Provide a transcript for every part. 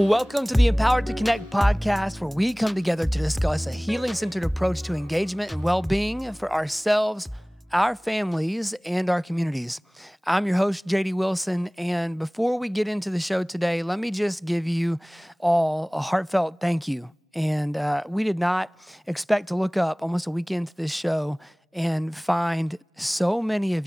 Welcome to the Empowered to Connect podcast, where we come together to discuss a healing centered approach to engagement and well being for ourselves, our families, and our communities. I'm your host, JD Wilson. And before we get into the show today, let me just give you all a heartfelt thank you. And uh, we did not expect to look up almost a week into this show and find so many of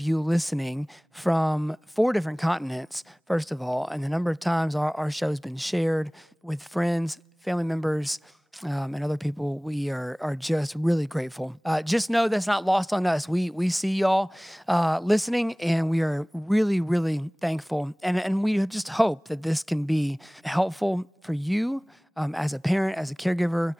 you listening from four different continents, first of all, and the number of times our, our show has been shared with friends, family members, um, and other people, we are are just really grateful. Uh, just know that's not lost on us. We we see y'all uh, listening, and we are really really thankful. And and we just hope that this can be helpful for you um, as a parent, as a caregiver,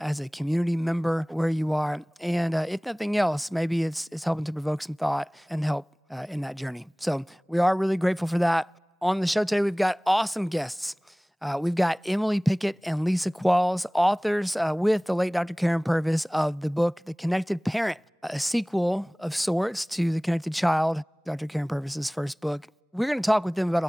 as a community member, where you are. And uh, if nothing else, maybe it's, it's helping to provoke some thought and help uh, in that journey. So we are really grateful for that. On the show today, we've got awesome guests. Uh, we've got Emily Pickett and Lisa Qualls, authors uh, with the late Dr. Karyn Purvis of the book The Connected Parent, a sequel of sorts to The Connected Child, Dr. Karyn Purvis's first book we're going to talk with them about a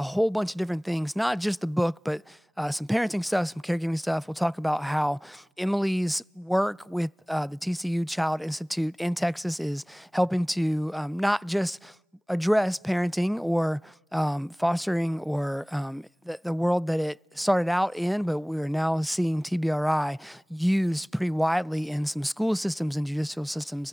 whole bunch of different things, not just the book, but uh, some parenting stuff, some caregiving stuff. We'll talk about how Emily's work with uh, the TCU Child Institute in Texas is helping to um, not just address parenting or um, fostering or um, the, the, world that it started out in, but we are now seeing TBRI used pretty widely in some school systems and judicial systems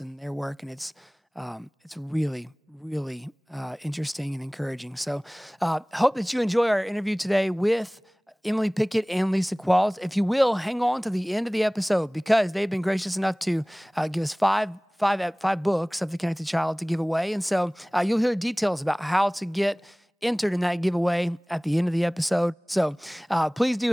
in their work, and it's um, it's really, really uh, interesting and encouraging. So, uh, hope that you enjoy our interview today with Emily Pickett and Lisa Qualls. If you will, hang on to the end of the episode because they've been gracious enough to uh, give us five. Five, five books of the Connected Child to give away. And so uh, you'll hear details about how to get entered in that giveaway at the end of the episode. So uh, please do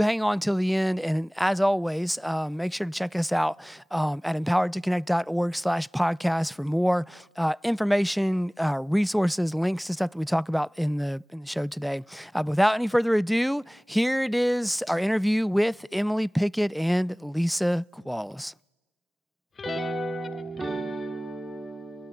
hang on till the end. And as always, um, make sure to check us out um, at empoweredtoconnect.org slash podcast for more uh, information, uh, resources, links to stuff that we talk about in the, in the show today. Uh, but without any further ado, here it is, our interview with Emily Pickett and Lisa Qualls.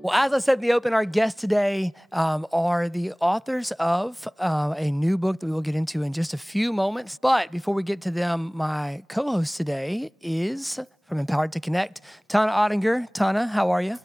Well, as I said in the open, our guests today um, are the authors of uh, a new book that we will get into in just a few moments. But before we get to them, my co host today is from Empowered to Connect, Tana Ottinger. Tana, how are you?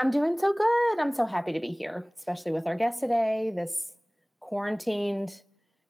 I'm doing so good. I'm so happy to be here, especially with our guest today, this quarantined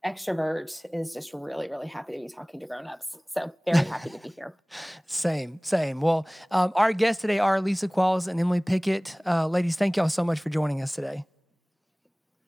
extrovert is just really, really happy to be talking to grown-ups. So very happy to be here. same, same. Well, um, our guests today are Lisa Qualls and Emily Pickett. Uh, ladies, thank y'all so much for joining us today.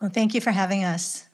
Well, thank you for having us.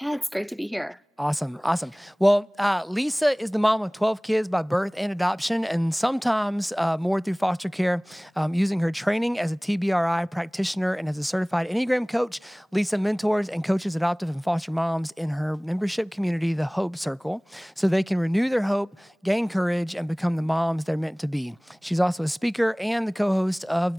Yeah, it's great to be here. Awesome, awesome. Well, uh, Lisa is the mom of 12 kids by birth and adoption, and sometimes uh, more through foster care. Um, using her training as a TBRI practitioner and as a certified Enneagram coach, Lisa mentors and coaches adoptive and foster moms in her membership community, the Hope Circle, so they can renew their hope, gain courage, and become the moms they're meant to be. She's also a speaker and the co host of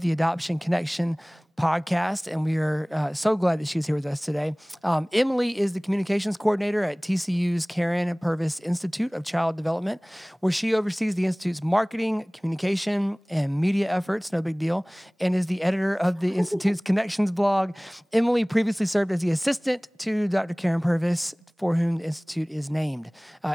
the Adoption Connection podcast, and we are uh, so glad that she's here with us today. Um, Emily is the communications coordinator at TCU's Karyn Purvis Institute of Child Development, where she oversees the Institute's marketing, communication, and media efforts, no big deal, and is the editor of the Institute's Connections blog. Emily previously served as the assistant to Dr. Karyn Purvis for whom the Institute is named. Uh,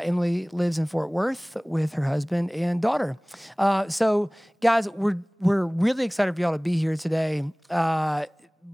Emily lives in Fort Worth with her husband and daughter. Uh, so, guys, we're, we're really excited for y'all to be here today. Uh,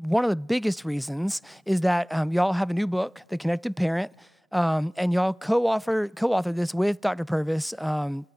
one of the biggest reasons is that um, y'all have a new book, The Connected Parent, um, and y'all co-author co-author this with Dr. Purvis. Um,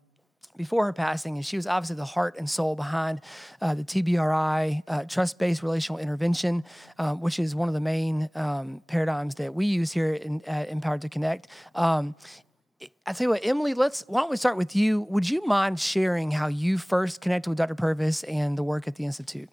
before her passing, and she was obviously the heart and soul behind uh, the TBRI, uh, trust based relational intervention, um, which is one of the main um, paradigms that we use here in, at Empowered to Connect. Um, I tell you what, Emily, let's why don't we start with you? Would you mind sharing how you first connected with Dr. Purvis and the work at the Institute?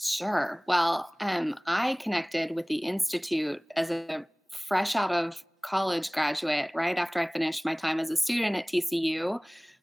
Sure. Well, um, I connected with the Institute as a fresh out of college graduate right after I finished my time as a student at TCU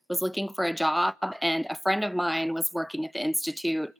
was looking for a job, and a friend of mine was working at the Institute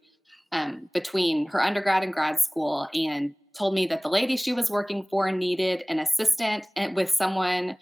um, between her undergrad and grad school and told me that the lady she was working for needed an assistant and with someone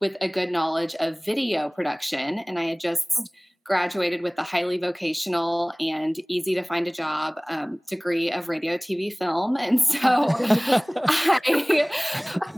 with a good knowledge of video production. And I had just graduated with a highly vocational and easy to find a job um, degree of radio, TV, film. And so I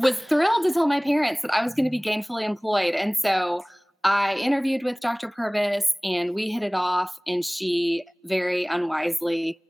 was thrilled to tell my parents that I was going to be gainfully employed. And so I interviewed with Dr. Purvis and we hit it off, and she very unwisely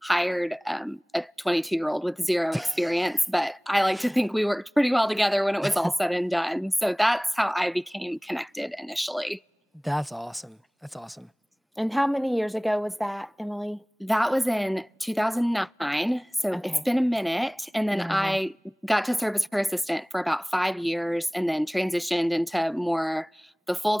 hired um, a 22 year old with zero experience. but I like to think we worked pretty well together when it was all said and done. So that's how I became connected initially. That's awesome. That's awesome. And how many years ago was that, Emily? That was in 2009. So okay. it's been a minute. And then yeah. I got to serve as her assistant for about five years and then transitioned into more the full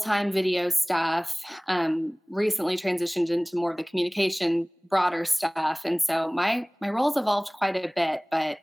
time video stuff. Um, recently transitioned into more of the communication, broader stuff. And so my, my roles evolved quite a bit, but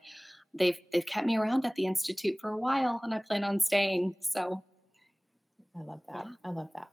they've, they've kept me around at the Institute for a while and I plan on staying. So I love that. Yeah. I love that.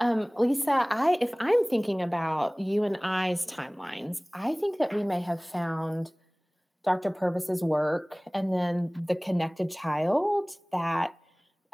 Um, Lisa, I if I'm thinking about you and I's timelines, I think that we may have found Dr. Purvis's work and then the connected child that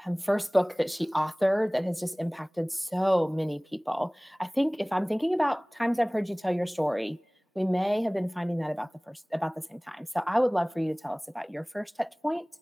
um, first book that she authored that has just impacted so many people. I think if I'm thinking about times I've heard you tell your story, we may have been finding that about the first about the same time. So I would love for you to tell us about your first touch point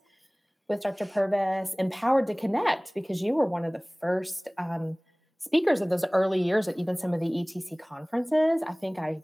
with Dr. Purvis, empowered to connect because you were one of the first um, speakers of those early years at even some of the ETC conferences. I think I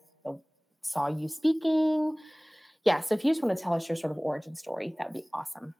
saw you speaking. Yeah, so if you just want to tell us your sort of origin story, that would be awesome.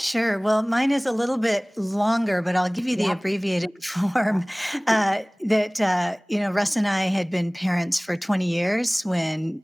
Sure. Well, mine is a little bit longer, but I'll give you the yeah. abbreviated form. Uh, that uh, you know, Russ and I had been parents for 20 years when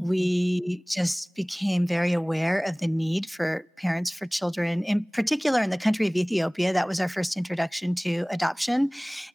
we just became very aware of the need for parents for children, in particular in the country of Ethiopia. That was our first introduction to adoption.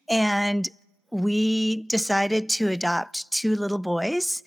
And we decided to adopt two little boys.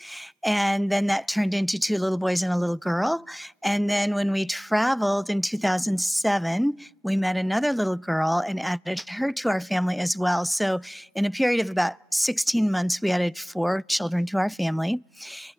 And then that turned into two little boys and a little girl. And then when we traveled in 2007, we met another little girl and added her to our family as well. So, in a period of about 16 months, we added four children to our family.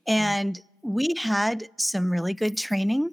And we had some really good training,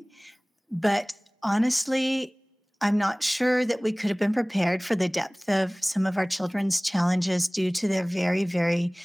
but honestly, I'm not sure that we could have been prepared for the depth of some of our children's challenges due to their very, very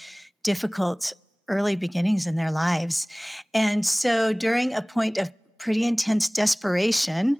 difficult early beginnings in their lives. And so during a point of pretty intense desperation,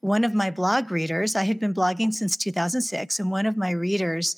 one of my blog readers, I had been blogging since 2006, and one of my readers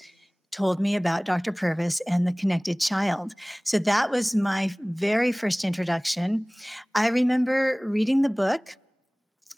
told me about Dr. Purvis and the connected child. So that was my very first introduction. I remember reading the book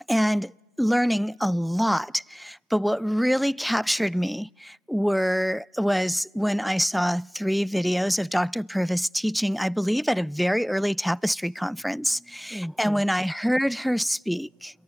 and learning a lot. But what really captured me were was when I saw three videos of Dr. Purvis teaching, I believe at a very early tapestry conference. Mm-hmm. And when I heard her speak,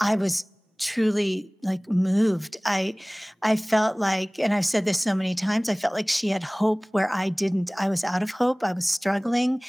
I was truly like moved. I i felt like and i've said this so many times i felt like she had hope where i didn't. I was out of hope. I was struggling.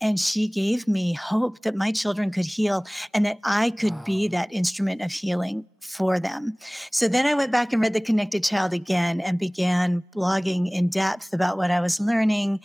And she gave me hope that my children could heal and that i could wow. be that instrument of healing for them. So then i went back and read the connected child again and began blogging in depth about what i was learning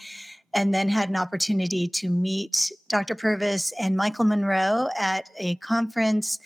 and then had an opportunity to meet Dr. Purvis and Michael Monroe at a conference.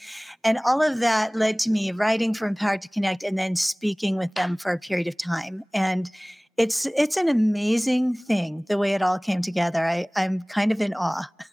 And all of that led to me writing for Empowered to Connect and then speaking with them for a period of time. And it's it's an amazing thing the way it all came together. I, I'm kind of in awe.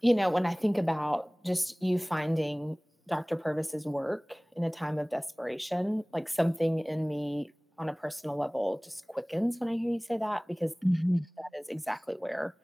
You know, when I think about just you finding Dr. Purvis's work in a time of desperation, like something in me on a personal level just quickens when I hear you say that because mm-hmm. that is exactly where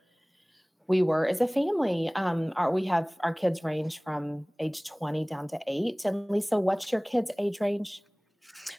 we were as a family. Um, our, we have our kids range from age 20 down to eight. And Lisa, what's your kids' age range?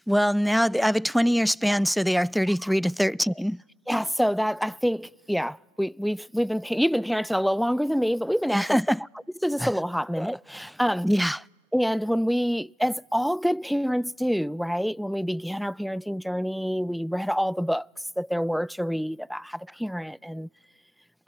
Well, now I have a 20 year span, so they are 33 to 13. Yeah, so that I think, yeah, we, we've we've been you've been parenting a little longer than me, but we've been at this. this is just a little hot minute. Um, yeah, and when we, as all good parents do, right? When we began our parenting journey, we read all the books that there were to read about how to parent and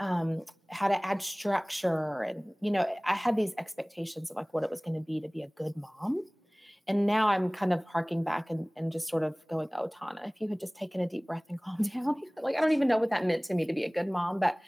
um, how to add structure. And, you know, I had these expectations of like what it was going to be to be a good mom. And now I'm kind of harking back and, and just sort of going, oh, Tana, if you had just taken a deep breath and calmed down, like I don't even know what that meant to me to be a good mom. But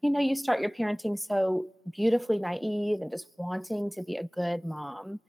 you know, you start your parenting so beautifully naive and just wanting to be a good mom.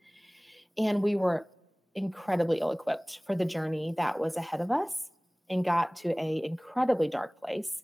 And we were incredibly ill equipped for the journey that was ahead of us. and got to a incredibly dark place.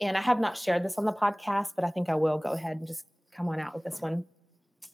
And I have not shared this on the podcast, but I think I will go ahead and just come on out with this one.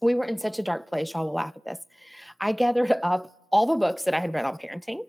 We were in such a dark place, y'all will laugh at this. I gathered up all the books that I had read on parenting.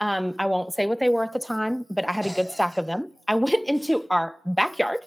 Um, I won't say what they were at the time, but I had a good stack of them. I went into our backyard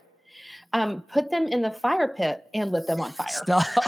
um, put them in the fire pit and lit them on fire. Stop.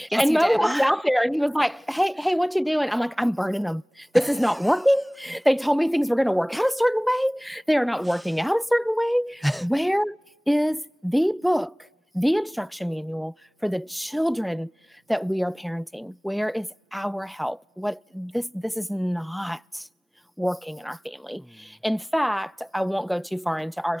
yes, and Mo was out there and he was like, Hey, hey, what you doing? I'm like, I'm burning them. This is not working. They told me things were going to work out a certain way. They are not working out a certain way. Where is the book, the instruction manual for the children that we are parenting? Where is our help? What this this is not working in our family. Mm. In fact, I won't go too far into our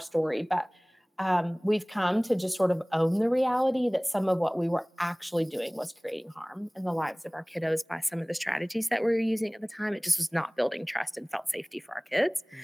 story, but um, we've come to just sort of own the reality that some of what we were actually doing was creating harm in the lives of our kiddos by some of the strategies that we were using at the time. It just was not building trust and felt safety for our kids. Mm.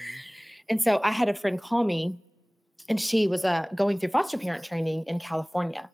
And so I had a friend call me, and she was uh, going through foster parent training in California.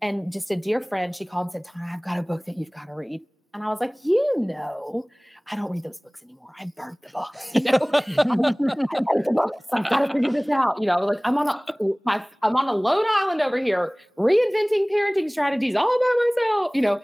And just a dear friend, she called and said, Tana, I've got a book that you've got to read. And I was like, you know, I don't read those books anymore. I burnt the books. You know, I burnt the books. I've got to figure this out. You know, like I'm on a my I'm on a lone island over here, reinventing parenting strategies all by myself. You know,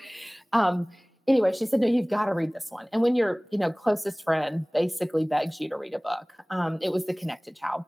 um, anyway, she said, no, you've got to read this one. And when your you know closest friend basically begs you to read a book, um, it was The Connected Child.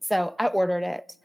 So I ordered it.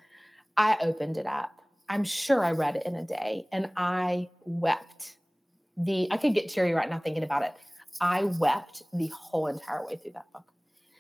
I opened it up. I'm sure I read it in a day, and I wept the I could get teary right now thinking about it. I wept the whole entire way through that book.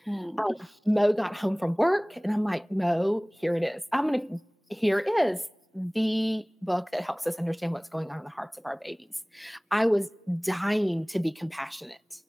Mm. Um, Mo got home from work, and I'm like, Mo, here it is. I'm gonna. Here is the book that helps us understand what's going on in the hearts of our babies. I was dying to be compassionate.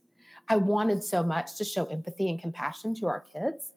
I wanted so much to show empathy and compassion to our kids,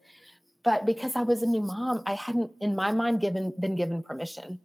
but because I was a new mom, I hadn't, in my mind, given been given permission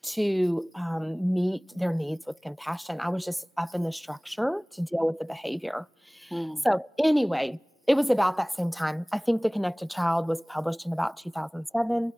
to um, meet their needs with compassion. I was just up in the structure to deal with the behavior. Mm. So, anyway, it was about that same time. I think The Connected Child was published in about 2007.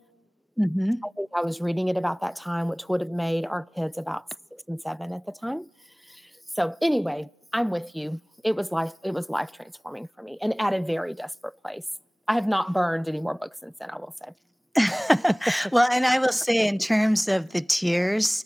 Mm-hmm. I think I was reading it about that time, which would have made our kids about six and seven at the time. So, anyway, I'm with you. It was life. It was life transforming for me, and at a very desperate place. I have not burned any more books since then. I will say. well, and I will say, in terms of the tears,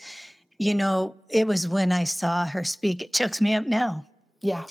you know, it was when I saw her speak, it chokes me up now. Yeah.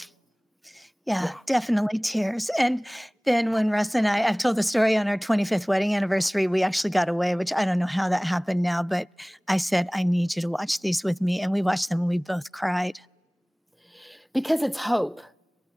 Yeah, yeah, definitely tears. And then when Russ and I, I've told the story on our 25th wedding anniversary, we actually got away, which I don't know how that happened now, but I said, I need you to watch these with me. And we watched them and we both cried. Because it's hope.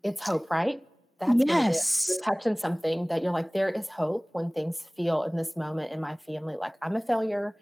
It's hope, right? That's yes. Touching something that you're like, there is hope when things feel in this moment in my family like I'm a failure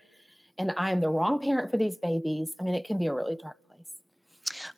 and I am the wrong parent for these babies. I mean, it can be a really dark place.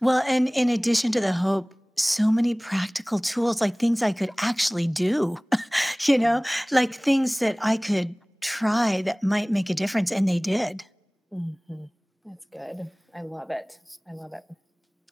Well, and in addition to the hope, so many practical tools, like things I could actually do, you know, like things that I could try that might make a difference. And they did. Mm-hmm. That's good. I love it. I love it.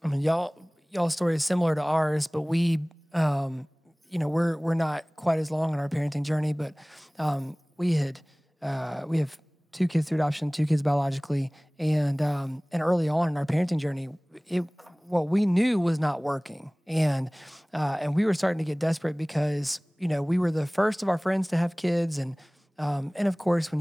I mean, y'all, y'all story is similar to ours, but we um, you know, we're we're not quite as long on our parenting journey, but um, we had uh, we have two kids through adoption, two kids biologically, and um, and early on in our parenting journey, it what we knew was not working, and uh, and we were starting to get desperate because you know we were the first of our friends to have kids, and um, and of course when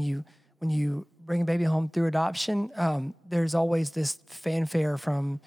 you when you bring a baby home through adoption, um, there's always this fanfare from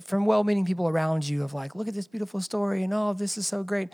from well-meaning people around you of like, look at this beautiful story and oh, this is so great.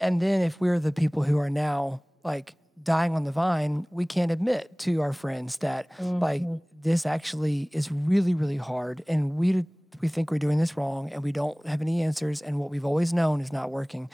And then if we're the people who are now like dying on the vine, we can't admit to our friends that mm-hmm. like this actually is really, really hard, and we we think we're doing this wrong, and we don't have any answers, and what we've always known is not working.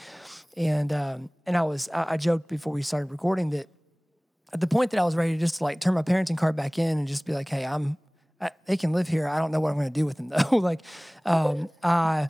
And um, and I was I, I joked before we started recording that at the point that I was ready to just like turn my parenting card back in and just be like, hey, I'm They can live here. I don't know what I'm going to do with them though. like, um, I,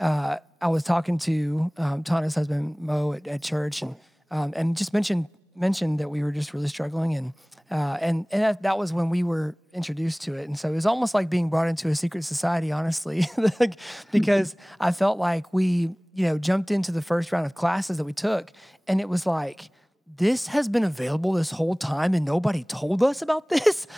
uh, I was talking to um, Tana's husband Mo at, at church, and um, and just mentioned mentioned that we were just really struggling, and uh, and and that, that, was when we were introduced to it, and so it was almost like being brought into a secret society, honestly, because I felt like we you know jumped into the first round of classes that we took, and it was like this has been available this whole time and nobody told us about this.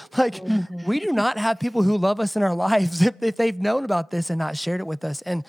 Like, mm-hmm. we do not have people who love us in our lives if, if they've known about this and not shared it with us. And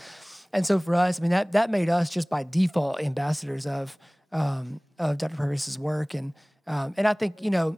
And so for us, I mean that that made us just by default ambassadors of um, of Dr. Purvis's work, and um, and I think you know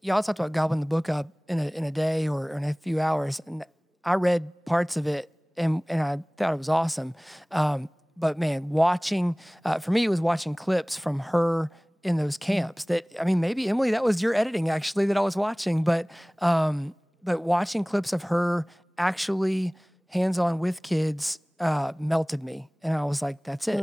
y'all talked about gobbling the book up in a in a day or, or in a few hours, and I read parts of it and and I thought it was awesome. Um, but man, watching uh, for me, it was watching clips from her in those camps. That I mean, maybe Emily, that was your editing actually that I was watching, but um, but watching clips of her actually hands on with kids uh, melted me, and I was like, "That's it.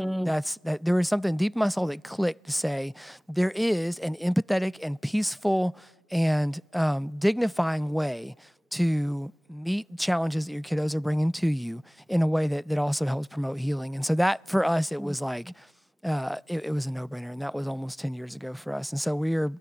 Mm. That's that." There was something deep in my soul that clicked to say there is an empathetic and peaceful and um, dignifying way to meet challenges that your kiddos are bringing to you in a way that that also helps promote healing. And so that for us, it was like uh, it, it was a no brainer, and that was almost ten years ago for us. And so we are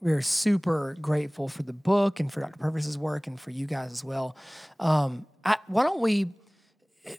we are super grateful for the book and for Dr. Purvis's work and for you guys as well. Um, I, why don't we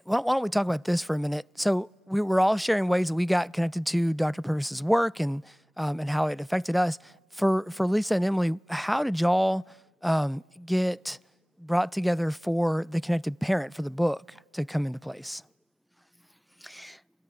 why don't, why don't, we talk about this for a minute? So we were all sharing ways that we got connected to Dr. Purvis's work and um, and how it affected us. For for Lisa and Emily, how did y'all um, get brought together for the connected parent for the book to come into place?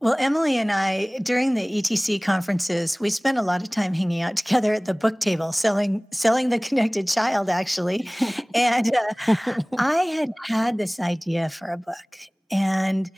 Well, Emily and I, during the ETC conferences, we spent a lot of time hanging out together at the book table, selling selling the connected child, actually. and uh, I had had this idea for a book, and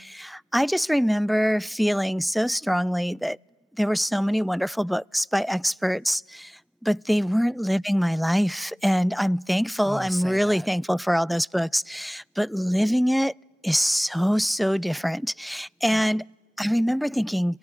I just remember feeling so strongly that there were so many wonderful books by experts but they weren't living my life. And I'm thankful. Oh, I'm really that. thankful for all those books. But living it is so, so different. And I remember thinking,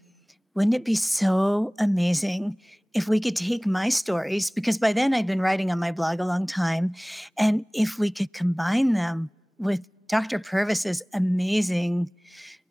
wouldn't it be so amazing if we could take my stories, because by then I'd been writing on my blog a long time, and if we could combine them with Dr. Purvis's amazing,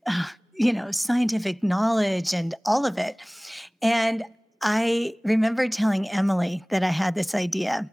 uh, you know, scientific knowledge and all of it. And I remember telling Emily that I had this idea.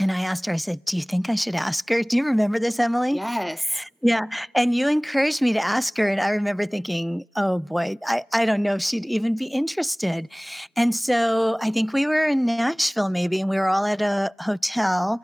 And I asked her, I said, Do you think I should ask her? Do you remember this, Emily? Yes. Yeah. And you encouraged me to ask her. And I remember thinking, Oh boy, I, I don't know if she'd even be interested. And so I think we were in Nashville, maybe, and we were all at a hotel.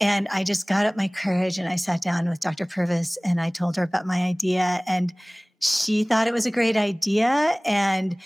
And I just got up my courage and I sat down with Dr. Purvis and I told her about my idea. And she thought it was a great idea. And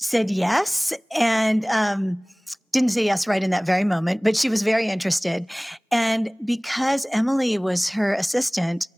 said yes and um, didn't say yes right in that very moment, but she was very interested. And because Emily was her assistant,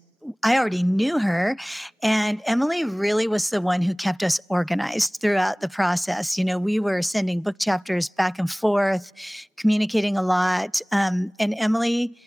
I already knew her. And Emily really was the one who kept us organized throughout the process. You know, we were sending book chapters back and forth, communicating a lot. Um, and Emily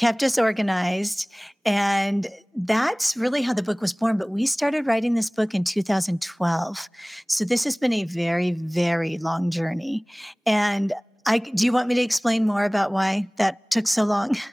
kept us organized. And that's really how the book was born. But we started writing this book in 2012. So this has been a very, very long journey. And I do you want me to explain more about why that took so long?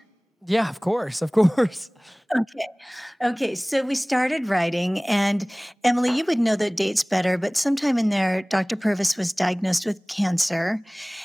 Yeah, of course, of course. Okay. Okay. So we started writing, and Emily, you would know the dates better, but sometime in there, Dr. Purvis was diagnosed with cancer.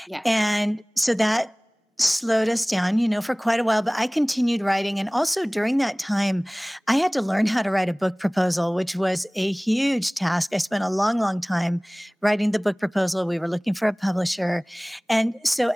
Yeah. And so that slowed us down, you know, for quite a while, but I continued writing. And also during that time, I had to learn how to write a book proposal, which was a huge task. I spent a long, long time writing the book proposal. We were looking for a publisher. And so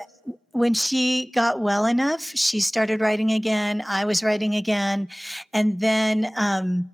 when she got well enough, she started writing again. I was writing again. And then um,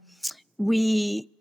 we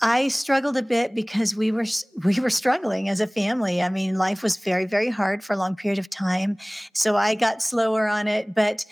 I struggled a bit because we were we were struggling as a family. I mean, life was very very hard for a long period of time. So I got slower on it, but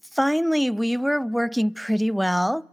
finally we were working pretty well.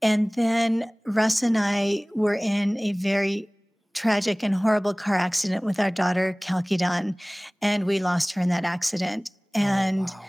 And then Russ and I were in a very tragic and horrible car accident with our daughter Kalkidan, and we lost her in that accident. Oh, and oh, wow.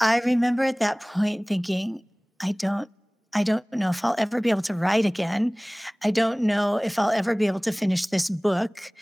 I remember at that point thinking, I don't I don't know if I'll ever be able to write again. I don't know if I'll ever be able to finish this book.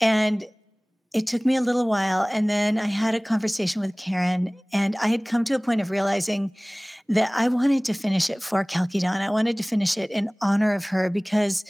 And it took me a little while. And then I had a conversation with Karyn, and I had come to a point of realizing that I wanted to finish it for Kalkidan. I wanted to finish it in honor of her because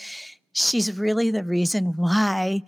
she's really the reason why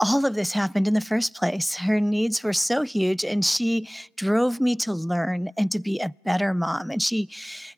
all of this happened in the first place. Her needs were so huge, and she drove me to learn and to be a better mom. And she,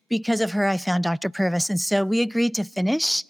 because of her, I found Dr. Purvis. And so we agreed to finish.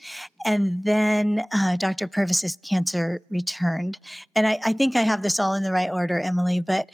And then uh, Dr. Purvis's cancer returned. And I, I think I have this all in the right order, Emily, but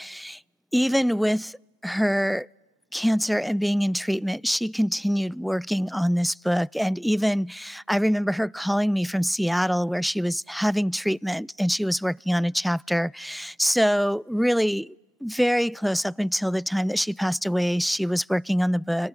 even with her cancer and being in treatment, she continued working on this book. And even I remember her calling me from Seattle where she was having treatment and she was working on a chapter. So, really, very close up until the time that she passed away, she was working on the book.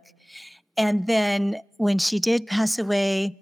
And then when she did pass away,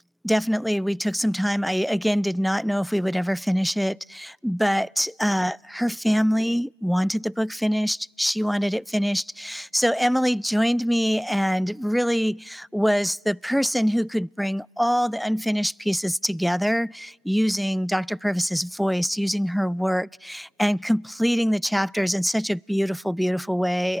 definitely we took some time. I again did not know if we would ever finish it but uh, her family wanted the book finished. She wanted it finished. So emily joined me and really was the person who could bring all the unfinished pieces together using dr purvis's voice using her work and completing the chapters in such a beautiful beautiful way.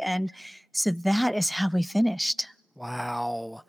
And so that is how we finished wow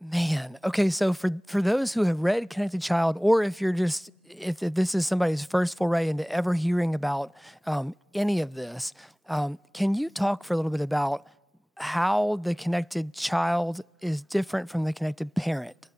Man, okay. So for for those who have read Connected Child, or if you're just if, if this is somebody's first foray into ever hearing about um, any of this, um, can you talk for a little bit about how the connected child is different from the connected parent?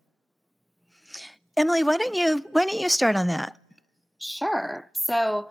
Emily, why don't you why don't you start on that? Sure. So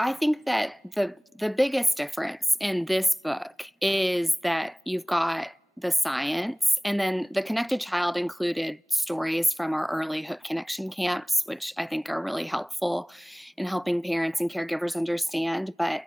I think that the the biggest difference in this book is that you've got the science. And then the Connected Child included stories from our early Hope Connection camps, which I think are really helpful in helping parents and caregivers understand. But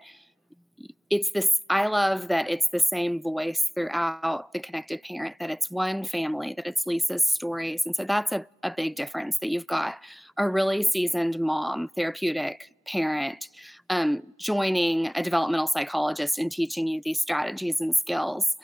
it's this, I love that it's the same voice throughout the Connected Parent, that it's one family, that it's Lisa's stories. And so that's a, a big difference that you've got a really seasoned mom, therapeutic parent. Um, joining a developmental psychologist and teaching you these strategies and skills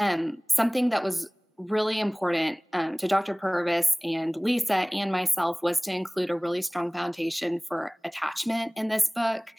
um, something that was really important um, to Dr. Purvis and Lisa and myself was to include a really strong foundation for attachment in this book.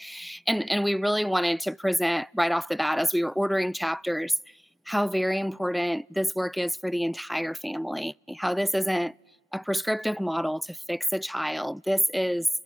And, and we really wanted to present right off the bat as we were ordering chapters how very important this work is for the entire family, how this isn't a prescriptive model to fix a child. This is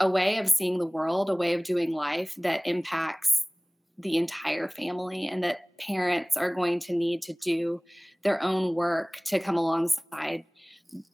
a way of seeing the world, a way of doing life that impacts the entire family and that parents are going to need to do their own work to come alongside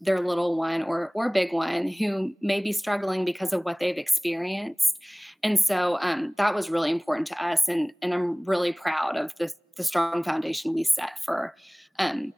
their little one or or big one who may be struggling because of what they've experienced. And so um, that was really important to us and and i'm really proud of the, the strong foundation we set for um,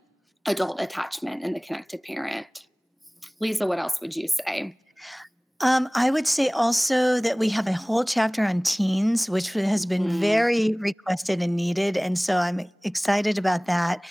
adult attachment and the connected parent. Lisa what else would you say um, I would say also that we have a whole chapter on teens, which has been mm. very requested and needed. And so I'm excited about that.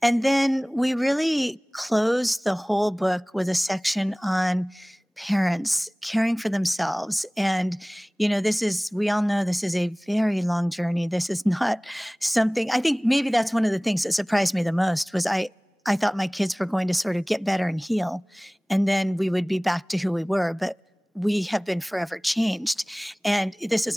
And then we really close the whole book with a section on parents caring for themselves. And, you know, this is, we all know this is a very long journey. This is not something, I think maybe that's one of the things that surprised me the most was I, I thought my kids were going to sort of get better and heal. And then we would be back to who we were. But we have been forever changed. And this is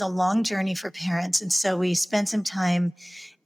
a long journey for parents. And so we spend some time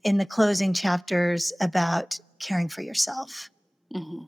in the closing chapters about caring for yourself. Mm-hmm.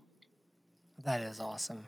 That is awesome.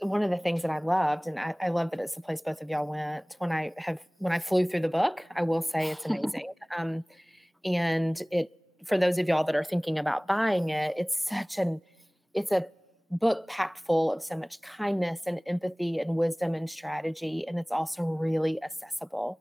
One of the things that I loved, and I, I, love that it's the place both of y'all went. When I have when I flew through the book, I will say it's amazing. um, and it for those of y'all that are thinking about buying it, it's such an it's a book packed full of so much kindness and empathy and wisdom and strategy and it's also really accessible.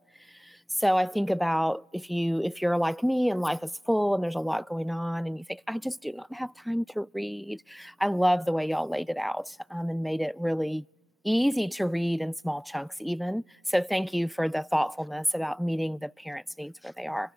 So i think about if you if you're like me and life is full and there's a lot going on and you think i just do not have time to read i love the way y'all laid it out um, and made it really easy to read in small chunks even. So thank you for the thoughtfulness about meeting the parents needs where they are.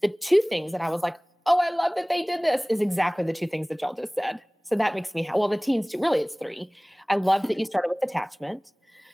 The two things that i was like oh, I love that they did this, is exactly the two things that y'all just said. So that makes me, ha- well, the teens too, really, it's three. I love that you started with attachment.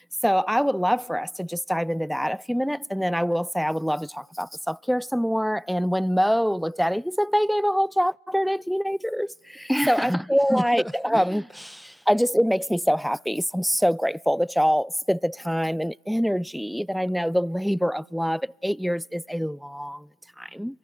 So I would love for us to just dive into that a few minutes. And then I will say, I would love to talk about the self care some more. And when Mo looked at it, he said they gave a whole chapter to teenagers. So I feel like, um, I just, it makes me so happy. So I'm so grateful that y'all spent the time and energy that I know the labor of love. And eight years is a long time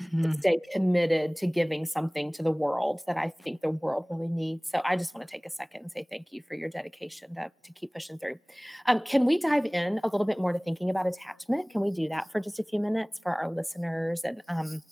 mm-hmm. to stay committed to giving something to the world that I think the world really needs. So I just want to take a second and say thank you for your dedication to, to keep pushing through. Um, can we dive in a little bit more to thinking about attachment? Can we do that for just a few minutes for our listeners? And um,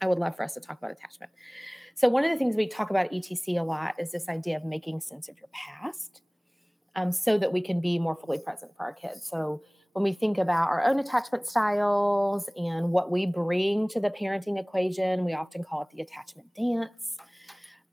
I would love for us to talk about attachment. So, one of the things we talk about ETC a lot is this idea of making sense of your past um, so that we can be more fully present for our kids. So, when we think about our own attachment styles and what we bring to the parenting equation, we often call it the attachment dance.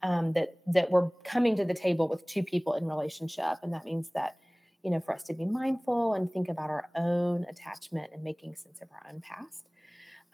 Um, that that we're coming to the table with two people in relationship, and that means that you know for us to be mindful and think about our own attachment and making sense of our own past.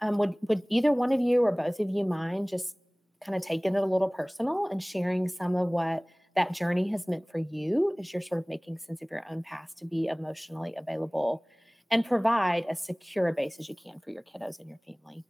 Um, would would either one of you or both of you mind just kind of taking it a little personal and sharing some of what that journey has meant for you as you're sort of making sense of your own past to be emotionally available and provide as secure a base as you can for your kiddos and your family.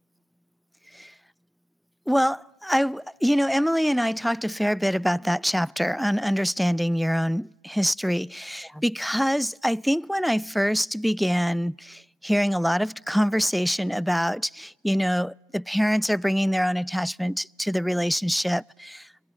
Well, I, you know, Emily and I talked a fair bit about that chapter on understanding your own history yeah. because I think when I first began hearing a lot of conversation about, you know, the parents are bringing their own attachment to the relationship.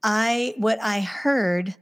I, what I heard,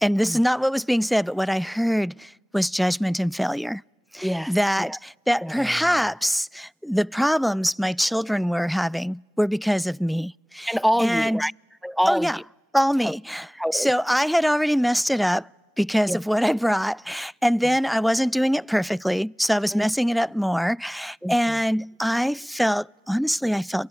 and this is mm-hmm. not what was being said, but what I heard was judgment and failure. Yeah. That that yeah. perhaps the problems my children were having were because of me. And all and, you, right? Like all oh yeah, you. all me. So I had already messed it up because yeah. of what I brought. And then I wasn't doing it perfectly. So I was mm-hmm. messing it up more. Mm-hmm. And I felt, honestly, I felt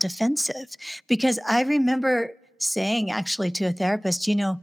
defensive because I remember saying actually to a therapist, you know,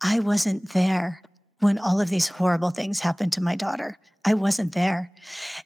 I wasn't there when all of these horrible things happened to my daughter. I wasn't there.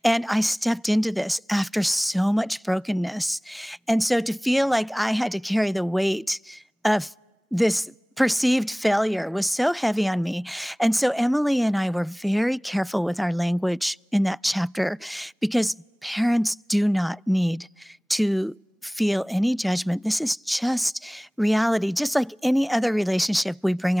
And I stepped into this after so much brokenness. And so to feel like I had to carry the weight of this perceived failure was so heavy on me. And so Emily and I were very careful with our language in that chapter because parents do not need to feel any judgment. This is just reality, just like any other relationship we bring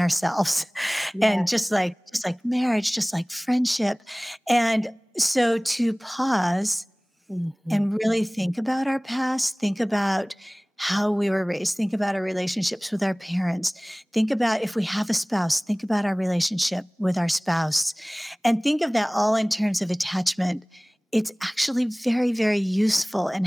ourselves. Yeah. And just like just like marriage, just like friendship. And so to pause mm-hmm. and really think about our past, think about how we were raised, think about our relationships with our parents, think about if we have a spouse, think about our relationship with our spouse, and think of that all in terms of attachment. It's actually very, very useful and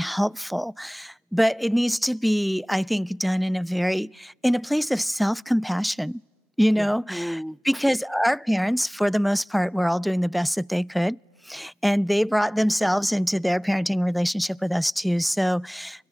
helpful but it needs to be i think done in a very in a place of self-compassion you know? Mm-hmm. because our parents for the most part were all doing the best that they could and they brought themselves into their parenting relationship with us too. So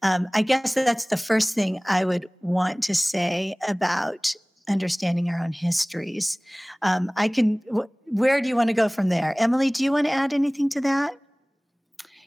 um, i guess that's the first thing i would want to say about understanding our own histories. Um, i can where do you want to go from there? Emily do you want to add anything to that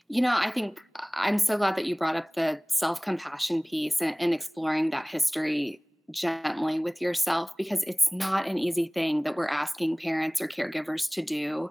you know, I think I'm so glad that you brought up the self compassion piece and, and, exploring that history gently with yourself because it's not an easy thing that we're asking parents or caregivers to do.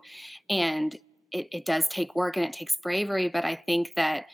And it, it does take work and it takes bravery, but I think that,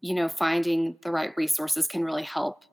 you know, finding the right resources can really help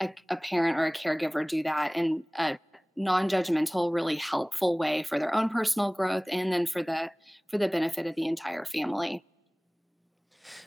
a, a parent or a caregiver do that in a non-judgmental really helpful way for their own personal growth and then for the for the benefit of the entire family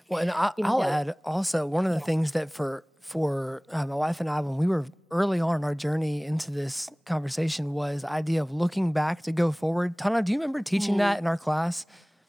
well, and I, will add also one of the things that for for uh, my wife and I, when we were early on in our journey into this conversation, was idea of looking back to go forward. Tana, do you remember teaching mm. that in our class?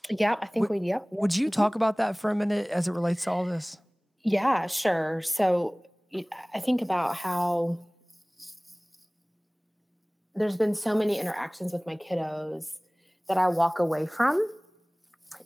Yeah, I think would, we. Yep. Would you mm-hmm. talk about that for a minute as it relates to all this? Yeah, sure. So I think about how there's been so many interactions with my kiddos that I walk away from.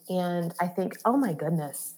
And I think, oh my goodness,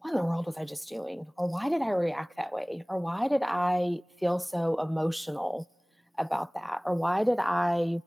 what in the world was I just doing? Or why did I react that way? Or why did I feel so emotional about that? Or why did I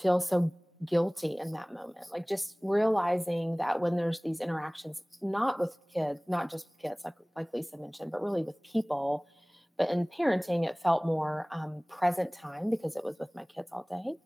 feel so guilty in that moment? Like just realizing that when there's these interactions, not with kids, not just with kids, like like Lisa mentioned, but really with people. But in parenting, it felt more um, present time because it was with my kids all day.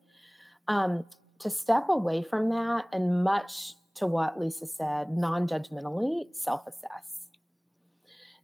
Um, to step away from that and much to what Lisa said, non judgmentally self assess.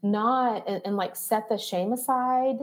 Not, and, and, like set the shame aside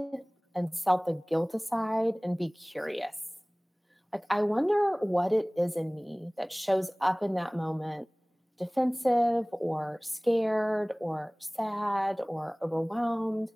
and set the guilt aside and be curious. Like, I wonder what it is in me that shows up in that moment defensive or scared or sad or overwhelmed.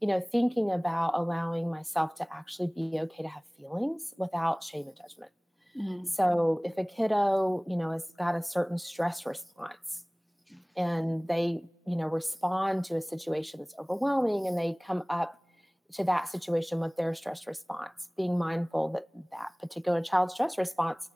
You know, thinking about allowing myself to actually be okay to have feelings without shame and judgment. Mm-hmm. So if a kiddo, you know, has got a certain stress response and they, you know, respond to a situation that's overwhelming and they come up to that situation with their stress response, being mindful that that particular child's stress response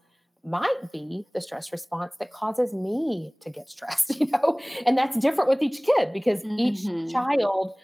might be the stress response that causes me to get stressed, you know? And that's different with each kid because mm-hmm. each child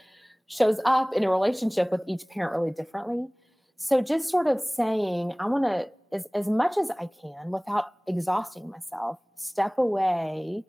shows up in a relationship with each parent really differently. So just sort of saying, I want to, as, as much as I can without exhausting myself, step away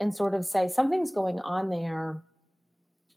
and sort of say, something's going on there,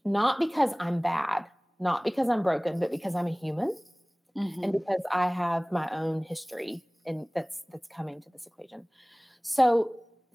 not because I'm bad, not because I'm broken, but because I'm a human. Mm-hmm. And because I have my own history and that's that's coming to this equation. So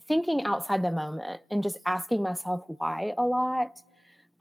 thinking outside the moment and just asking myself why a lot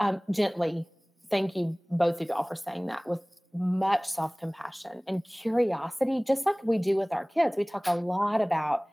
um, gently. Thank you both of y'all for saying that with much self compassion and curiosity, just like we do with our kids. We talk a lot about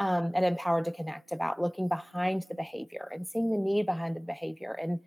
um, and empowered to connect about looking behind the behavior and seeing the need behind the behavior and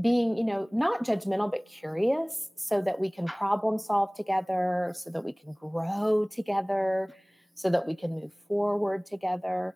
being you know not judgmental but curious so that we can problem solve together so that we can grow together so that we can move forward together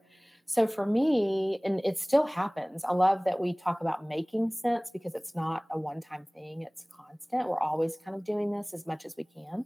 so for me and it still happens i love that we talk about making sense because it's not a one time thing it's constant. We're always kind of doing this as much as we can.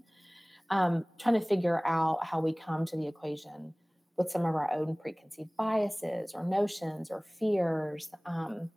Um, trying to figure out how we come to the equation with some of our own preconceived biases or notions or fears um,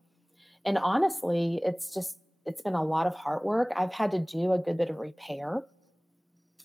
and honestly, it's just, it's been a lot of hard work. I've had to do a good bit of repair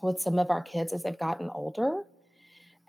with some of our kids as they've gotten older,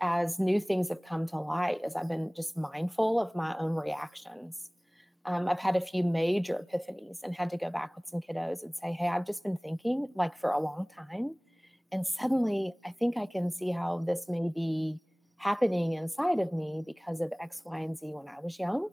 as new things have come to light, as I've been just mindful of my own reactions. Um, I've had a few major epiphanies and had to go back with some kiddos and say, Hey, I've just been thinking like for a long time. And suddenly I think I can see how this may be happening inside of me because of X, Y, and Z when I was young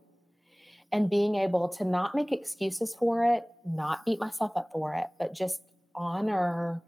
and being able to not make excuses for it, not beat myself up for it, but just honor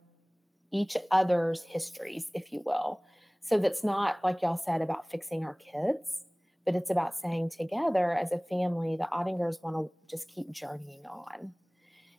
each other's histories, if you will. So that's not like y'all said about fixing our kids, but it's about saying together as a family, the Ottingers want to just keep journeying on.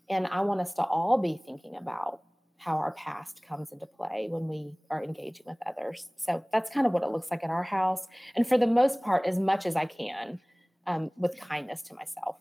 And I want us to all be thinking about how our past comes into play when we are engaging with others. So that's kind of what it looks like at our house. And for the most part, as much as I can, um, with kindness to myself.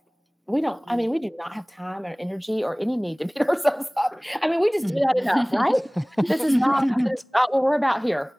We don't, I mean, we do not have time or energy or any need to beat ourselves up. I mean, we just do that enough, right? this is not, this is not what we're about here.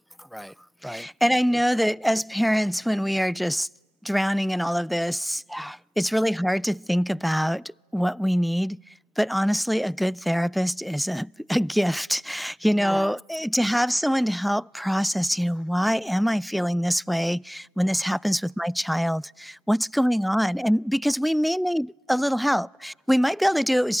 Right, right. And I know that as parents, when we are just drowning in all of this, yeah. it's really hard to think about what we need but honestly, a good therapist is a, a gift, you know, yes. to have someone to help process, you know, why am I feeling this way when this happens with my child? What's going on? And because we may need a little help, we might be able to do it with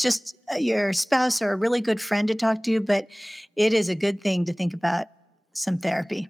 just uh, your spouse or a really good friend to talk to, but it is a good thing to think about some therapy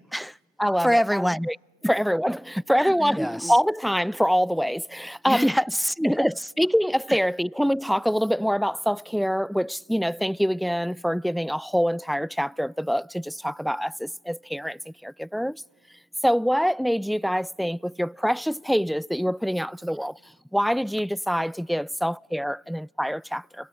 for it. everyone for everyone, for everyone, yes. all the time, for all the ways. Um, yes. Speaking of therapy, can we talk a little bit more about self care? Which you know, thank you again for giving a whole entire chapter of the book to just talk about us as, as parents and caregivers. So, what made you guys think, with your precious pages that you were putting out into the world, why did you decide to give self care an entire chapter?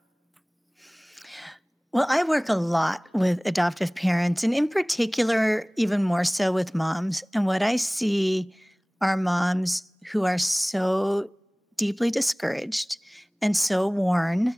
Well, I work a lot with adoptive parents, and in particular, even more so with moms. And what I see are moms who are so deeply discouraged and so worn.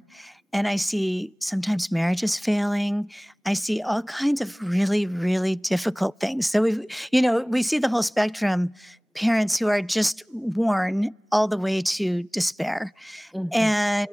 And I see sometimes marriages failing. I see all kinds of really, really difficult things. So we, you know, we see the whole spectrum. Parents who are just worn all the way to despair, mm-hmm. and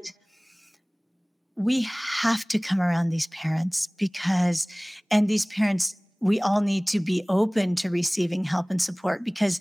we have to come around these parents because, and these parents, we all need to be open to receiving help and support because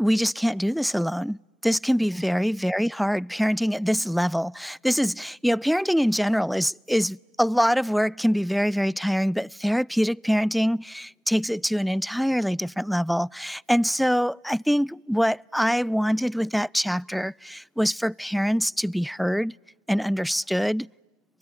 we just can't do this alone. This can be mm-hmm. very very hard parenting at this level. This is you know parenting in general is is a lot of work can be very very tiring but therapeutic parenting takes it to an entirely different level. And so i think what i wanted with that chapter was for parents to be heard and understood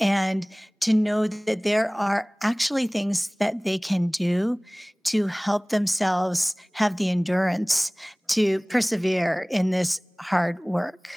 and to know that there are actually things that they can do to help themselves have the endurance to persevere in this hard work.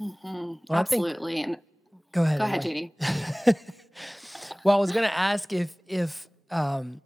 Mm-hmm. Well, Absolutely. Think, and go ahead. Go ahead, Judy. well, I was going to ask if if um,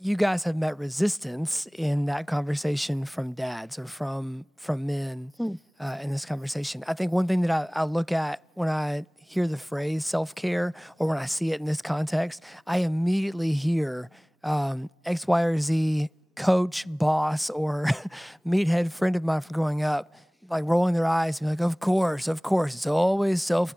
you guys have met resistance in that conversation from dads or from from men hmm. uh, in this conversation. I think one thing that I, I look at when I hear the phrase self care or when I see it in this context, I immediately hear um, X, Y, or Z coach, boss, or meathead friend of mine from growing up, like rolling their eyes and be like, "Of course, of course, it's always self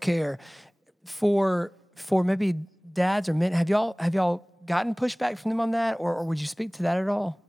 care." For for maybe dads or men, have y'all have y'all gotten pushback from them on that, or, or would you speak to that at all?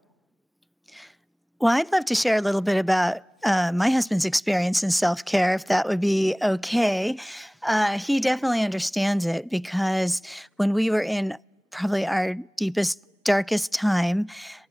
Well, I'd love to share a little bit about uh, my husband's experience in self care, if that would be okay. Uh, he definitely understands it because when we were in probably our deepest, darkest time,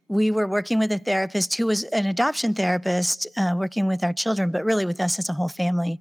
we were working with a therapist who was an adoption therapist, uh, working with our children, but really with us as a whole family.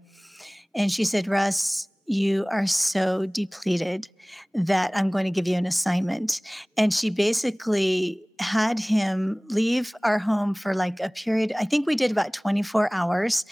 And she said, Russ, you are so depleted that I'm going to give you an assignment. And she basically had him leave our home for like a period. I think we did about 24 hours.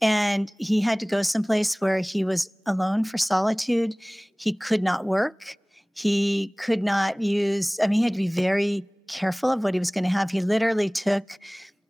And he had to go someplace where he was alone for solitude. He could not work. He could not use, I mean, he had to be very careful of what he was going to have. He literally took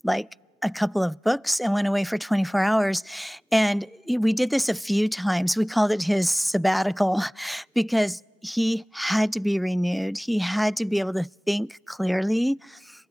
like a couple of books and went away for 24 hours. And we did this a few times. We called it his sabbatical because he had to be renewed. He had to be able to think clearly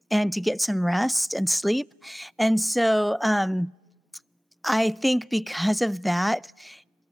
and to get some rest and sleep. And so um, I think because of that,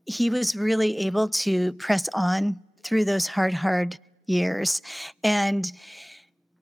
he was really able to press on through those hard, hard years. And,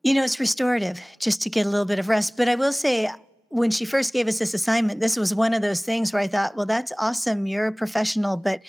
you know, it's restorative just to get a little bit of rest. But I will say, when she first gave us this assignment, this was one of those things where I thought, well, that's awesome. You're a professional, but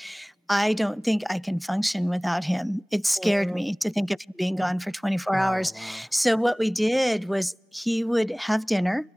I don't think I can function without him. It scared mm. me to think of him being gone for 24 oh, hours. Wow. So, what we did was he would have dinner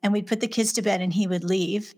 and we'd put the kids to bed and he would leave.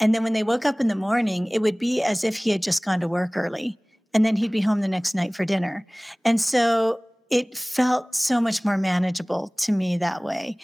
And then when they woke up in the morning, it would be as if he had just gone to work early. And then he'd be home the next night for dinner. And so it felt so much more manageable to me that way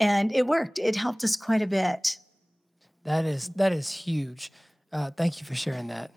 and it worked it helped us quite a bit that is that is huge uh, thank you for sharing that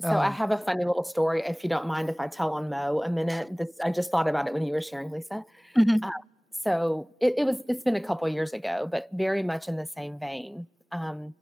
so um, I have a funny little story, if you don't mind, if I tell on Mo a minute. This I just thought about it when you were sharing, Lisa. Mm-hmm. Uh, so it, it, was. It's been a couple years ago, but very much in the same vein. Um,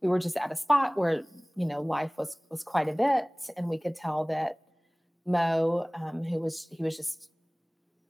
we were just at a spot where you know life was was quite a bit, and we could tell that Mo, um, who was he was just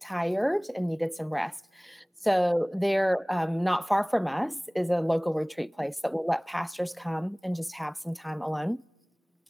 tired and needed some rest. So there, um, not far from us, is a local retreat place that will let pastors come and just have some time alone.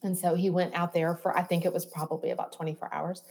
And so he went out there for I think it was probably about 24 hours.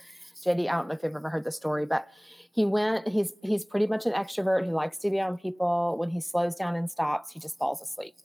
JD, I don't know if you've ever heard the story, but he went. He's he's pretty much an extrovert. He likes to be on people. When he slows down and stops, he just falls asleep.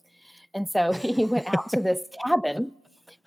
And so he went out to this cabin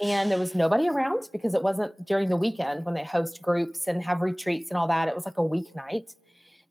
and there was nobody around because it wasn't during the weekend when they host groups and have retreats and all that. It was like a weeknight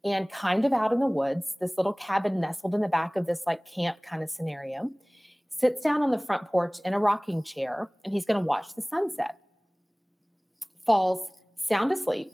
and kind of out in the woods, this little cabin nestled in the back of this like camp kind of scenario. Sits down on the front porch in a rocking chair and he's going to watch the sunset. Falls sound asleep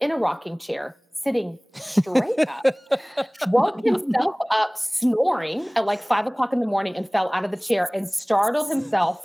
in a rocking chair sitting straight up, woke himself up snoring at like five o'clock in the morning and fell out of the chair and startled himself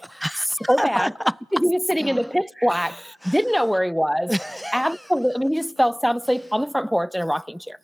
so bad he was sitting in the pitch black, didn't know where he was. Absolutely. I mean, he just fell sound asleep on the front porch in a rocking chair.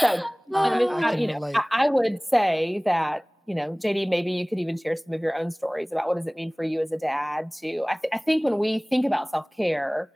So, I mean, I, you know, I, I would say that you know, JD, maybe you could even share some of your own stories about what does it mean for you as a dad to. I, th- I think when we think about self care,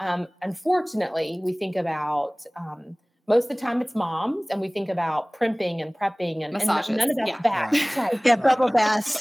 um, unfortunately, we think about um, most of the time it's moms, and we think about primping and prepping, and, and none of that's yeah. bad. Right. Yeah, bubble baths.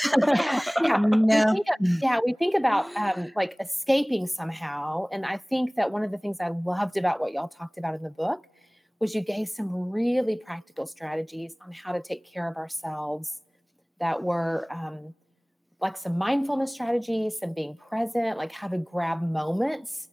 yeah, no. we of, yeah, we think about um, like escaping somehow, and I think that one of the things I loved about what y'all talked about in the book was you gave some really practical strategies on how to take care of ourselves that were um, like some mindfulness strategies, some being present, like how to grab moments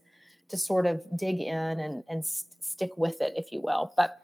to sort of dig in and, and st- stick with it, if you will. But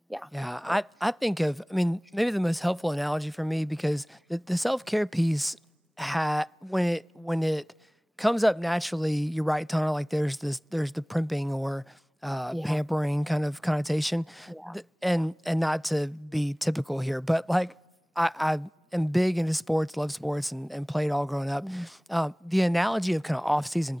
yeah. Yeah. I, I think of, I mean, maybe the most helpful analogy for me because the, the self care piece, ha, when it, when it comes up naturally, you're right, Tana, like there's this, there's the primping or, uh, yeah. pampering kind of connotation yeah. and, and not to be typical here, but like I, I am big into sports, love sports and, and played all growing up. Mm-hmm. Um, the analogy of kind of off season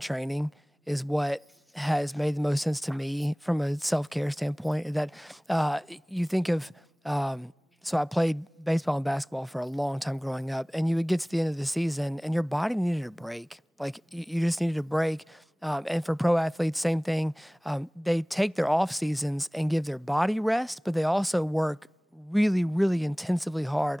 training, is what has made the most sense to me from a self care standpoint. That uh, you think of, um, so I played baseball and basketball for a long time growing up, and you would get to the end of the season, and your body needed a break. Like you, just needed a break. um, and for pro athletes, same thing. Um, they take their off seasons and give their body rest, but they also work really, really intensively hard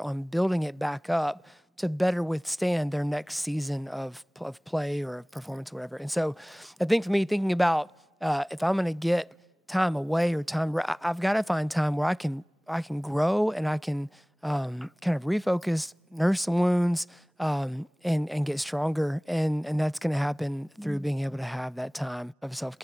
on building it back up to better withstand their next season of, of play or performance or whatever. And so I think for me, thinking about uh, if I'm going to get time away or time, I've got to find time where I can I can grow and I can um, kind of refocus, nurse some wounds, um, and and get stronger. And and that's going to happen through being able to have that time of self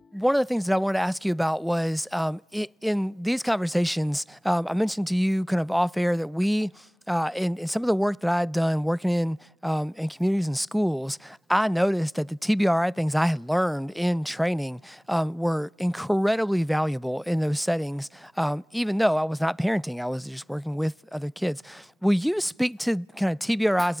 One of the things that I wanted to ask you about was um, in these conversations, um, I mentioned to you kind of off air that we uh, in, in, some of the work that I had done working in um, in communities and schools, I noticed that the TBRI things I had learned in training um, were incredibly valuable in those settings. Um, even though I was not parenting, I was just working with other kids. Will you speak to kind of TBRI's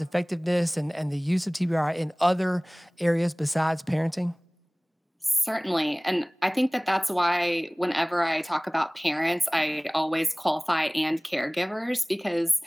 effectiveness and, and the use of TBRI in other areas besides parenting? Certainly. And I think that that's why whenever I talk about parents, I always qualify and caregivers because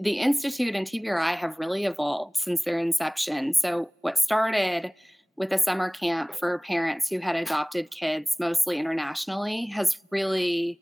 the Institute and TBRI have really evolved since their inception. So, what started with a summer camp for parents who had adopted kids, mostly internationally, has really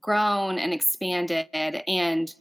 grown and expanded. And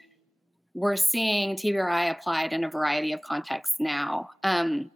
we're seeing TBRI applied in a variety of contexts now. Um,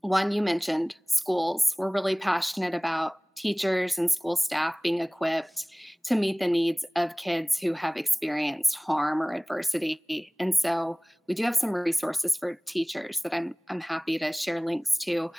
one you mentioned, schools. We're really passionate about teachers and school staff being equipped to meet the needs of kids who have experienced harm or adversity. And so we do have some resources for teachers that I'm I'm happy to share links to.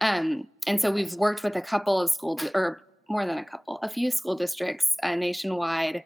Um, and so we've worked with a couple of school or more than a couple, a few school districts uh, nationwide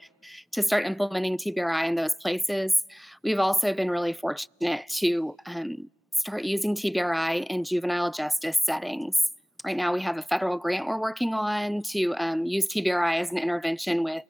to start implementing TBRI in those places. We've also been really fortunate to um, start using TBRI in juvenile justice settings. Right now, we have a federal grant we're working on to um, use TBRI as an intervention with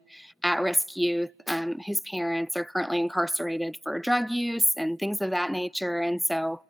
at risk youth um, whose parents are currently incarcerated for drug use and things of that nature. And so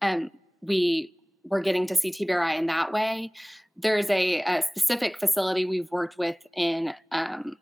um, we we're getting to see TBRI in that way. There's a, a specific facility we've worked with in um,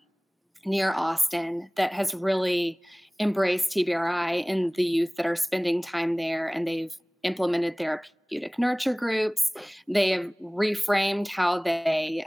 near Austin that has really embraced TBRI in the youth that are spending time there, and they've implemented therapeutic nurture groups. They have reframed how they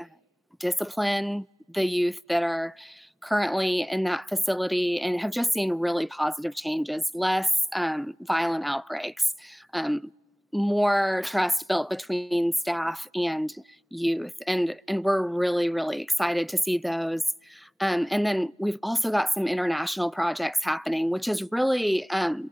discipline the youth that are currently in that facility and have just seen really positive changes, less um, violent outbreaks, um, more trust built between staff and youth. And, and we're really, really excited to see those. Um, and then we've also got some international projects happening, which is really um,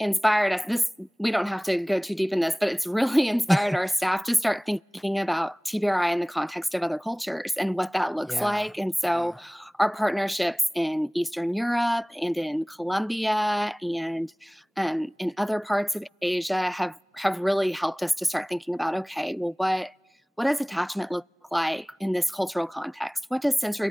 inspired us this we don't have to go too deep in this but it's really inspired our staff to start thinking about tbri in the context of other cultures and what that looks yeah. like and so yeah. our partnerships in eastern europe and in colombia and um, in other parts of asia have have really helped us to start thinking about okay well what what does attachment look like in this cultural context what does sensory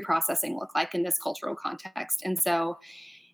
processing look like in this cultural context and so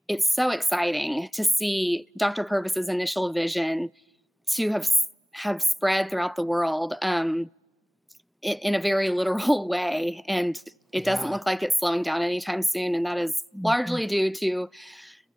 it's so exciting to see Dr. Purvis's initial vision to have have spread throughout the world um, in, in, a very literal way, and it doesn't look like it's slowing down anytime soon. And that is mm-hmm. largely due to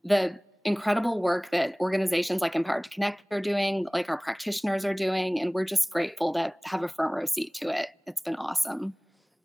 the incredible work that organizations like Empowered to Connect are doing, like our practitioners are doing, and we're just grateful to have a front row seat to it. It's been awesome.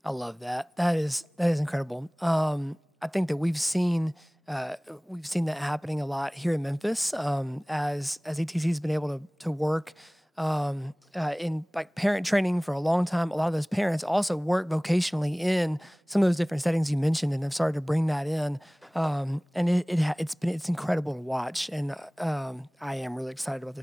I love that. That is that is incredible. Um, I think that we've seen uh, we've seen that happening a lot here in Memphis um, as as ETC has been able to to work um, uh, in like parent training for a long time. A lot of those parents also work vocationally in some of those different settings you mentioned, and have started to bring that in. Um, and it, it has been it's incredible to watch, and um, I am really excited about the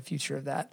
future of that.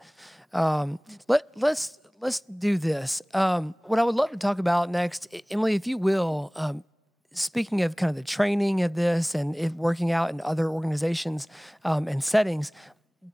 Um, let let's let's do this. Um, what I would love to talk about next, Emily, if you will, um, speaking of kind of the training of this and it working out in other organizations um, and settings,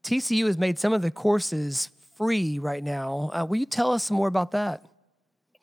TCU has made some of the courses free right now. Uh, will you tell us some more about that?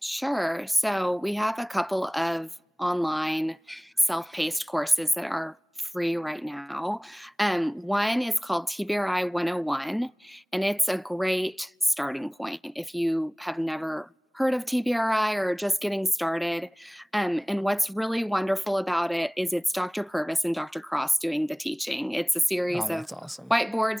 Sure. So we have a couple of online self paced courses that are free right now. Um, one is called TBRI 101, and it's a great starting point if you have never heard of TBRI or just getting started. Um, and what's really wonderful about it is it's Dr. Purvis and Dr. Cross doing the teaching. It's a series Oh, of awesome. whiteboard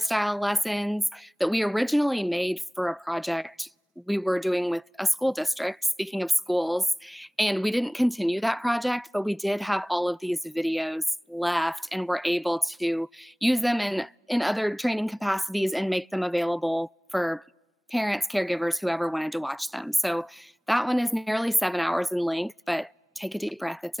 style lessons that we originally made for a project we were doing with a school district, speaking of schools. And we didn't continue that project, but we did have all of these videos left and were able to use them in, in other training capacities and make them available for parents, caregivers, whoever wanted to watch them. So that one is nearly seven hours in length, but take a deep breath. It's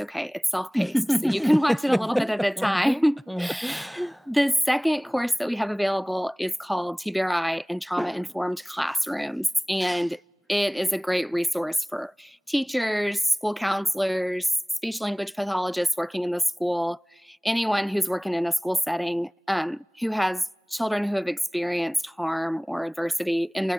okay. It's self paced. so you can watch it a little bit at a time. the second course that we have available is called TBRI and Trauma Informed Classrooms. And it is a great resource for teachers, school counselors, speech language pathologists working in the school, anyone who's working in a school setting um, who has children who have experienced harm or adversity in their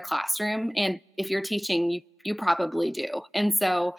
classroom. And if you're teaching, you you probably do. And so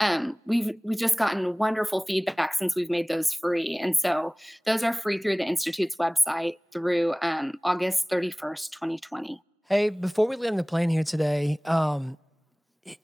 um, we've we've just gotten wonderful feedback since we've made those free. And so those are free through the institute's website through um, August 31st, 2020. Hey, before we land the plane here today, um,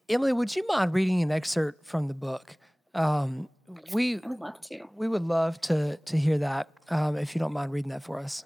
Emily, would you mind reading an excerpt from the book? Um, we I would love to. we would love to to hear that um, if you don't mind reading that for us.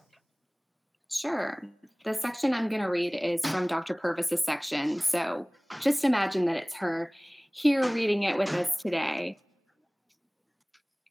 Sure. The section I'm going to read is from Dr. Purvis's section. So just imagine that it's her here reading it with us today.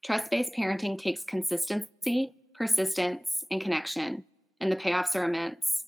Trust based parenting takes consistency, persistence, and connection, and the payoffs are immense.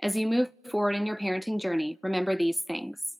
As you move forward in your parenting journey, remember these things.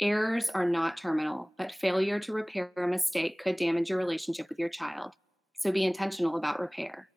Errors are not terminal, but failure to repair a mistake could damage your relationship with your child. So be intentional about repair.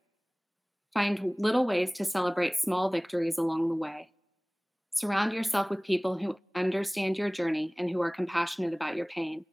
Find little ways to celebrate small victories along the way. Surround yourself with people who understand your journey and who are compassionate about your pain.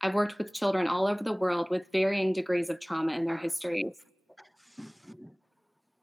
I've worked with children all over the world with varying degrees of trauma in their histories.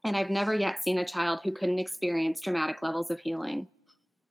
And I've never yet seen a child who couldn't experience dramatic levels of healing.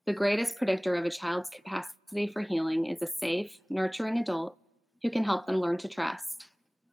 The greatest predictor of a child's capacity for healing is a safe, nurturing adult who can help them learn to trust.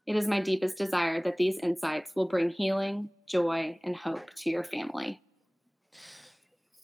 It is my deepest desire that these insights will bring healing, joy, and hope to your family.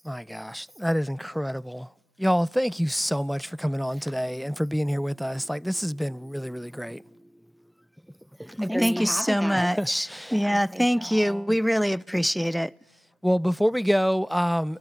My gosh, that is incredible. Y'all, thank you so much for coming on today and for being here with us. Like, this has been really, really great. Thank for you so us. much. Yeah, thank you. We really appreciate it. Well, before we go, um,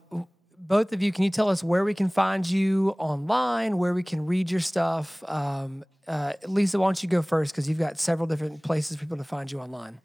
both of you, can you tell us where we can find you online, where we can read your stuff? Um, uh, Lisa, why don't you go first because you've got several different places for people to find you online.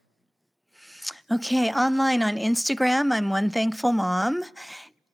Okay, online on Instagram, I'm One Thankful Mom.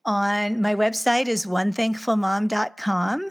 On my website is onethankfulmom.com.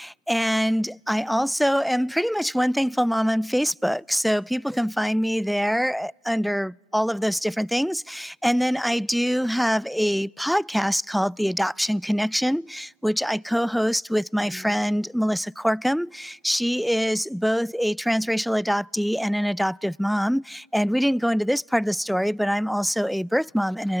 And I also am pretty much One Thankful Mom on Facebook. So people can find me there uh, under all of those different things. And then I do have a podcast called The Adoption Connection, which I co host with my friend Melissa Corkum. She is both a transracial adoptee and an adoptive mom. And we didn't go into this part of the story, but I'm also a birth mom and an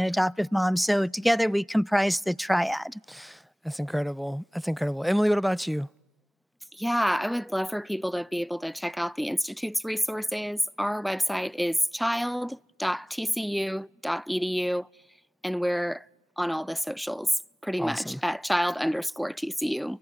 adoptive mom. So together we comprise the triad. That's incredible. That's incredible. Emily, what about you? Yeah, I would love for people to be able to check out the Institute's resources. Our website is child.tcu.edu, and we're on all the socials pretty Awesome. much at child underscore TCU.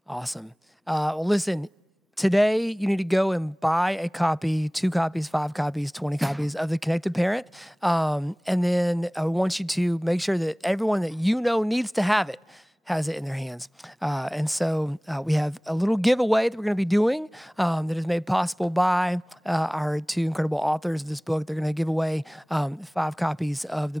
Awesome. Uh, well, listen, today you need to go and buy a copy, two copies, five copies, 20 copies of The Connected Parent. Um, and then I want you to make sure that everyone that you know needs to have it has it in their hands. Uh, and so uh, we have a little giveaway that we're going to be doing um, that is made possible by uh, our two incredible authors of this book. They're going to give away um, five copies of the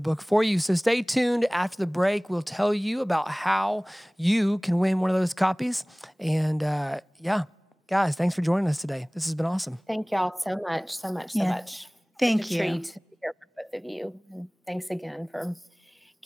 book for you. So stay tuned. After the break, we'll tell you about how you can win one of those copies. And uh, yeah, guys, thanks for joining us today. This has been awesome. Thank y'all so much, so much, so Yeah. much. Thank Such a you. treat to hear from both of you. And thanks again for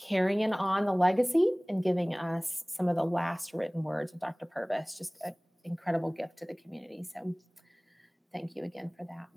carrying on the legacy and giving us some of the last written words of Dr. Purvis. Just an incredible gift to the community. So thank you again for that.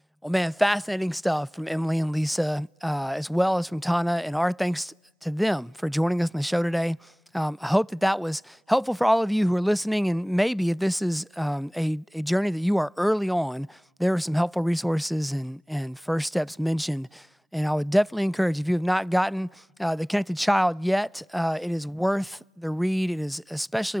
Well, man, fascinating stuff from Emily and Lisa, uh, as well as from Tana. And our thanks to them for joining us on the show today. Um, I hope that that was helpful for all of you who are listening. And maybe if this is um, a, a journey that you are early on, there are some helpful resources and, and first steps mentioned And I would definitely encourage if you have not gotten uh, The Connected Child yet, uh, it is worth the read. It is especially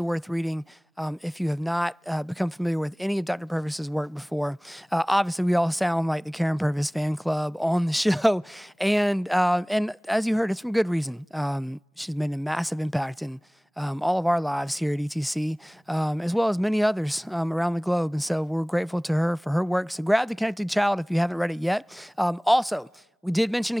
worth reading um, if you have not uh, become familiar with any of Dr. Purvis's work before. Uh, obviously, we all sound like the Karyn Purvis fan club on the show. And, uh, and as you heard, it's from good reason. Um, she's made a massive impact in um, all of our lives here at ETC, um, as well as many others um, around the globe. And so we're grateful to her for her work. So grab The Connected Child if you haven't read it yet. Um, also, we did mention a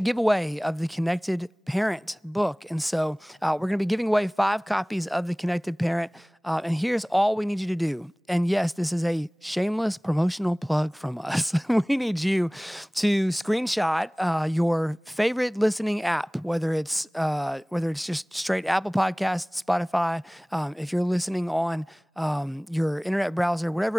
giveaway of the Connected Parent book. And so uh, we're going to be giving away five copies of the Connected Parent. Uh, and here's all we need you to do. And yes, this is a shameless promotional plug from us. we need you to screenshot uh, your favorite listening app, whether it's uh, whether it's just straight Apple Podcasts, Spotify. Um, if you're listening on um, your internet browser, whatever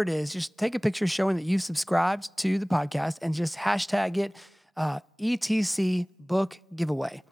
it is, just take a picture showing that you've subscribed to the podcast and just hashtag it uh, ETC Book Giveaway.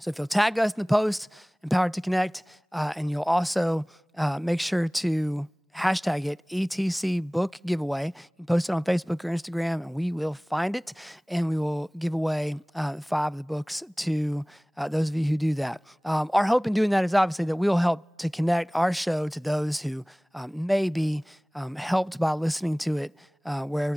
So if you'll tag us in the post, Empowered to Connect, uh, and you'll also uh, make sure to hashtag it ETC book giveaway. You can post it on Facebook or Instagram, and we will find it and we will give away uh, five of the books to uh, those of you who do that. Um, our hope in doing that is obviously that we'll help to connect our show to those who um, may be um, helped by listening to it uh, wherever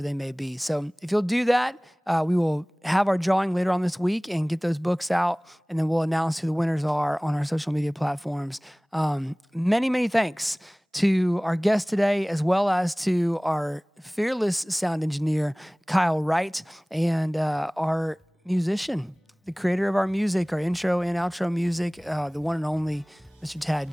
they may be. So if you'll do that, uh, we will have our drawing later on this week and get those books out, and then we'll announce who the winners are on our social media platforms. Um, many, many thanks to our guest today, as well as to our fearless sound engineer, Kyle Wright, and uh, our musician, the creator of our music, our intro and outro music, uh, the one and only Mr. Tad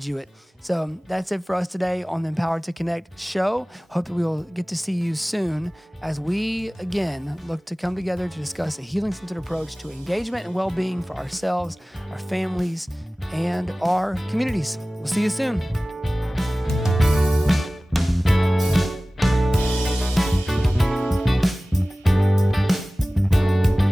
Jewett. So that's it for us today on the Empowered to Connect show. Hope that we will get to see you soon as we again look to come together to discuss a healing centered approach to engagement and well being for ourselves, our families, and our communities. We'll see you soon.